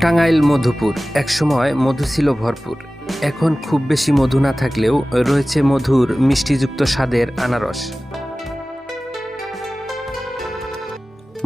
টাঙ্গাইল মধুপুর। একসময় মধু ছিল ভরপুর। এখন খুব বেশি মধু না থাকলেও রয়েছে মধুর মিষ্টিযুক্ত স্বাদের আনারস।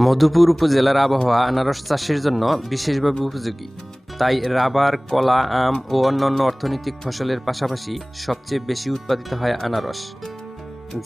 মধুপুর উপজেলার আবহাওয়া আনারস চাষের জন্য বিশেষভাবে উপযোগী। তাই রাবার, কলা, আম ও অন্যান্য অর্থনৈতিক ফসলের পাশাপাশি সবচেয়ে বেশি উৎপাদিত হয় আনারস।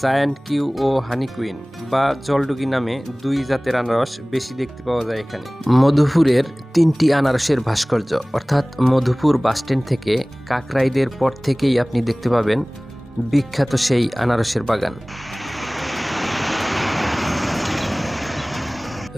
জায়ান্ট কিউ ও হানি কুইন বা জলডুগি নামে দুই জাতের আনারস বেশি দেখতে পাওয়া যায় এখানে। মধুপুরের তিনটি আনারসের ভাস্কর্য, অর্থাৎ মধুপুর বাসস্ট্যান্ড থেকে কাকরাইদের পর থেকেই আপনি দেখতে পাবেন বিখ্যাত সেই আনারসের বাগান।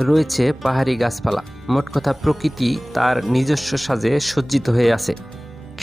রয়েছে পাহাড়ি গাছপালা, মোট কথা প্রকৃতি তার নিজস্ব সাজে সজ্জিত হয়ে আছে।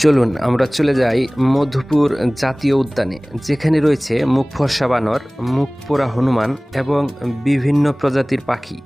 চলুন আমরা চলে যাই মধুপুর জাতীয় উদ্যানে। যেখানে রয়েছে মুখ ফর্সা বানর মুখ পোড়া হনুমান এবং বিভিন্ন প্রজাতির পাখি।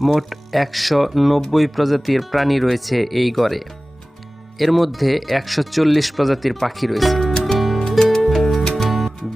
মোট একশো নব্বই প্রজাতির প্রাণী রয়েছে এই গড়ে। এর মধ্যে একশো চল্লিশ প্রজাতির পাখি রয়েছে।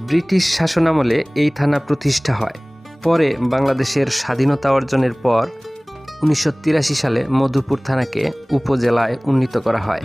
ব্রিটিশ শাসনামলে এই থানা প্রতিষ্ঠা হয়। পরে বাংলাদেশের স্বাধীনতা অর্জনের পর উনিশশো তিরাশি সালে মধুপুর থানাকে উপজেলায় উন্নীত করা হয়।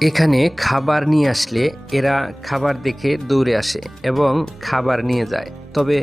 এখানে খাবার নিয়ে আসলে এরা খাবার দেখে দৌড়ে আসে এবং খাবার নিয়ে যায়। তবে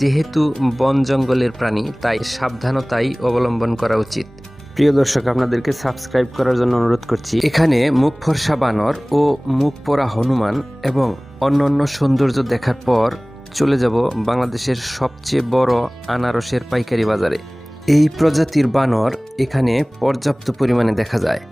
যেহেতু বন জঙ্গলের প্রাণী তাই সাবধানতাই অবলম্বন করা উচিত। প্রিয় দর্শক আপনাদেরকে সাবস্ক্রাইব করার জন্য অনুরোধ করছি। এখানে মুখ ফর্সা বানর ও মুখ পোড়া হনুমান এবং অন্যান্য সৌন্দর্য দেখার পর চলে যাব বাংলাদেশের সবচেয়ে বড় আনারসের পাইকারি বাজারে। এই প্রজাতির বানর এখানে পর্যাপ্ত পরিমাণে দেখা যায়।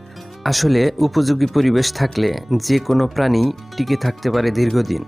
আসলে উপযোগী পরিবেশ থাকলে যে কোনো প্রাণী টিকে থাকতে পারে দীর্ঘদিন।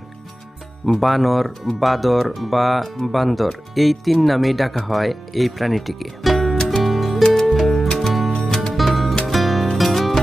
বানর, বাদর বা বান্দর এই তিন নামেই ডাকা হয় এই প্রাণীটিকে।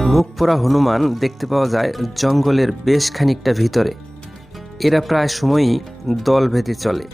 মুখ পোড়া হনুমান দেখতে পাওয়া যায় জঙ্গলের বেশ খানিকটা ভিতরে। এরা প্রায় সময়ই দল ভেদে চলে।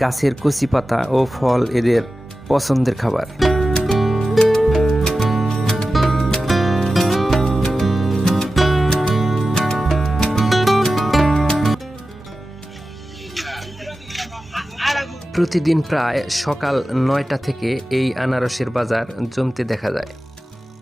গাছের কচি পাতা ও ফল এদের পছন্দের খাবার। প্রতিদিন প্রায় সকাল নয়টা থেকে এই আনারসের বাজার জমতে দেখা যায়।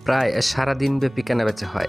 প্রায় সারাদিন ব্যাপী কেনাবেচা হয়।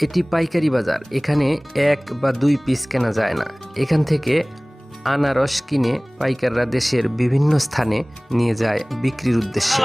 এটি পাইকারি বাজার। এখানে এক বা দুই পিস কেনা যায় না। এখান থেকে আনারস কিনে পাইকাররা দেশের বিভিন্ন স্থানে নিয়ে যায় বিক্রির উদ্দেশ্যে।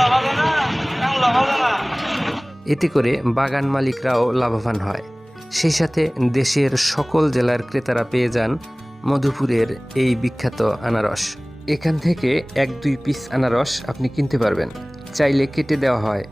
এতে করে বাগান মালিকরাও লাভবান হয়। সেই সাথে দেশের সকল জেলার ক্রেতারা পেয়ে যান মধুপুরের এই বিখ্যাত আনারস। এখান থেকে এক দুই পিস আনারস আপনি কিনতে পারবেন। চাইলে কেটে দেওয়া হয়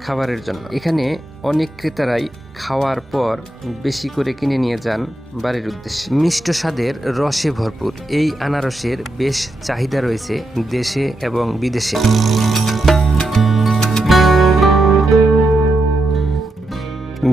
খাবারের জন্য। এখানে অনেক ক্রেতারাই খাওয়ার পর বেশি করে কিনে নিয়ে যান বাড়ির উদ্দেশ্যে। মিষ্ট স্বাদের রসে ভরপুর। এই আনারসের বেশ চাহিদা রয়েছে দেশে এবং বিদেশে।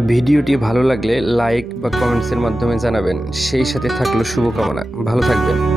ভিডিওটি ভালো লাগলে লাইক বা কমেন্টসের মাধ্যমে জানাবেন। সেই সাথে থাকল শুভকামনা। ভালো থাকবেন।